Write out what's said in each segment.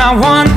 not one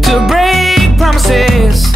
to break promises.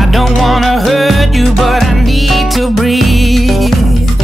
I don't wanna hurt you, but I need to breathe.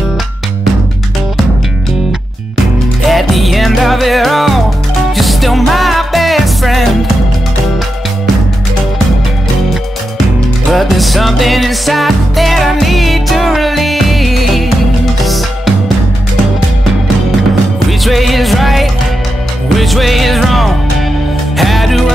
At the end of it all, you're still my best friend. But there's something inside that I need.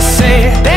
say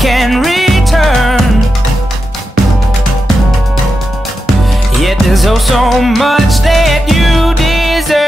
can return. Yet there's oh so much that you deserve.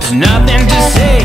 There's nothing to say,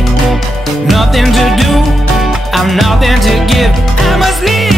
nothing to do. I'm nothing to give. I must leave.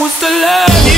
Was to love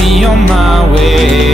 me on my way.